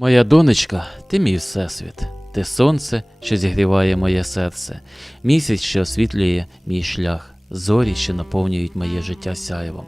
Моя донечка, ти мій всесвіт, ти сонце, що зігріває моє серце, місяць, що освітлює мій шлях, зорі, що наповнюють моє життя сяєвом.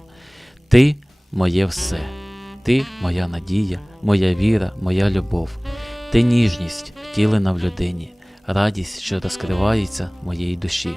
Ти моє все, ти моя надія, моя віра, моя любов, ти ніжність, втілена в людині, радість, що розкривається моїй душі.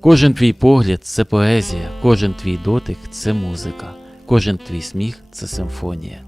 Кожен твій погляд це поезія, кожен твій дотик це музика, кожен твій сміх це симфонія.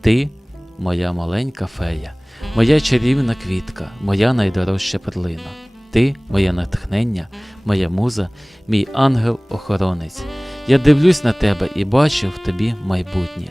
Ти моя маленька фея, моя чарівна квітка, моя найдорожча перлина. Ти моє натхнення, моя муза, мій ангел-охоронець. Я дивлюсь на тебе і бачу в тобі майбутнє.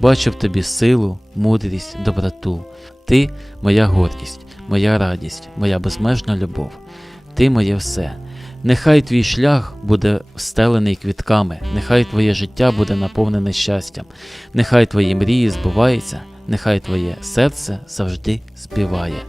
Бачу в тобі силу, мудрість, доброту. Ти моя гордість, моя радість, моя безмежна любов. Ти моє все. Нехай твій шлях буде встелений квітками, нехай твоє життя буде наповнене щастям, нехай твої мрії збуваються, нехай твоє серце завжди співає.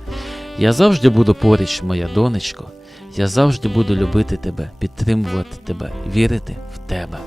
Я завжди буду поруч, моя донечко, я завжди буду любити тебе, підтримувати тебе, вірити в тебе.